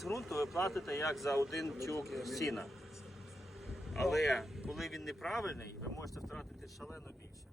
аналіз ґрунту ви платите як за один тюк сіна. Але коли він неправильний, ви можете втратити шалено більше.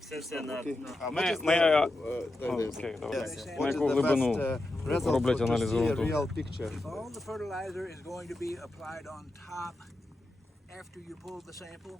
Це все на, Ми- ми. Окей, добре. На яку глибину result роблять аналіз ґрунту? All the fertilizer is going to be applied on top after you pull the sample.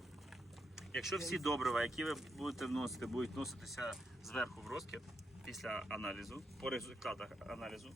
Якщо всі добрива, які ви будете вносити, будуть вноситися зверху в розкид після аналізу, по результатах аналізу,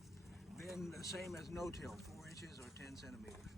Then the same as no-till, four inches or 10 centimeters.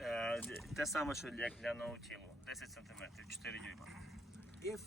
е, те саме, що як для ноутілу, 10 см, 4 дюйма. If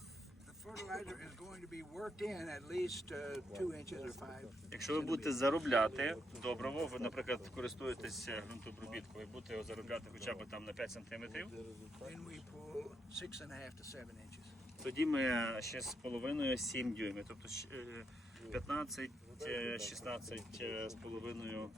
the fertilizer is going to be worked in at least uh, two inches or five, Якщо ви будете заробляти добриво, ви, наприклад, користуєтесь е, ґрунтообробіткою і будете його заробляти хоча б там на 5 см, then we pull six and a half to seven inches. тоді ми ще з половиною 7 дюймів, тобто щ- е, 15, е, 16 е, з половиною,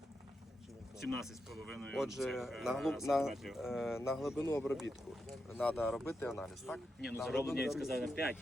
17 з половиною Отже, е, на, глиб, на, е, на глибину обробітку треба робити аналіз, так? Ні, ну на зароблення я сказав на 5.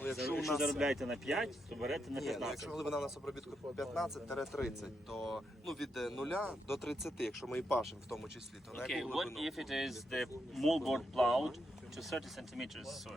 Ну, Якщо, Якщо у якщо нас заробляєте на 5, то берете на Ні, ну 15. якщо глибина у нас обробітку 15-30, то ну від е, 0 до 30, якщо ми і пашемо в тому числі, то на Okay, яку what глибину? if it is the moldboard plowed to 30 centimeters soil.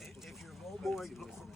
If you're moldboard,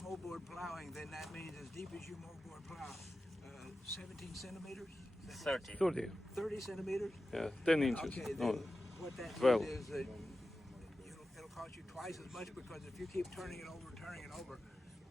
moldboard plowing, then that means as deep as you moldboard plow, uh, 17 centimeters? 30. 30. 30 centimeters? Yeah, 10 inches. Okay, then no. what that 12. is that it'll, it'll cost you twice as much because if you keep turning it over, turning it over,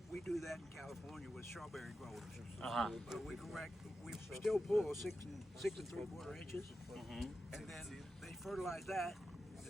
we do that in California with strawberry growers. Uh -huh. But we correct, we still pull six and six and three quarter inches, mm -hmm. and then they fertilize that,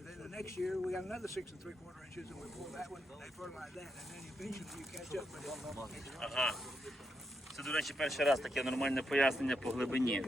Then the next year, we got another six and three quarter inches and we pull that one, they fertilize that. And then eventually you catch up with it. Ага. Це, до речі, перший раз таке нормальне пояснення по глибині.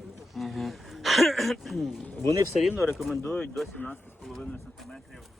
Вони все рівно рекомендують до 17,5 см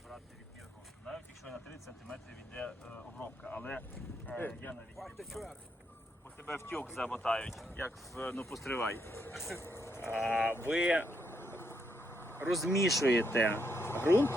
брати ґрунту. Навіть якщо на 30 см йде е, обробка. Але е, я навіть Park the truck. бо тебе в тюк замотають, як в ну постривай. А, ви розмішуєте ґрунт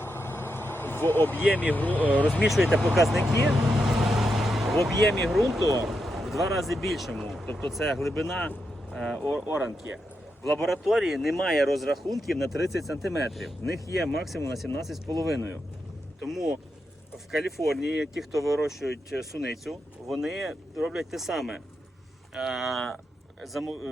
в об'ємі е, розмішуєте показники в об'ємі ґрунту в два рази більшому. Тобто це глибина е, оранки. В лабораторії немає розрахунків на 30 см. В них є максимум на 17,5. Тому в Каліфорнії ті, хто вирощують е, суницю, вони роблять те саме.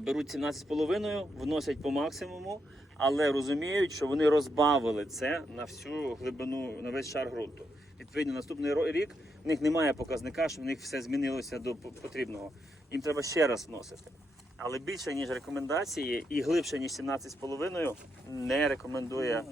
Беруть 17,5, вносять по максимуму, але розуміють, що вони розбавили це на всю глибину, на весь шар ґрунту. Відповідно, наступний рік в них немає показника, що в них все змінилося до потрібного. Їм треба ще раз вносити. Але більше, ніж рекомендації, і глибше, ніж 17,5, не рекомендує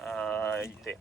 а, йти.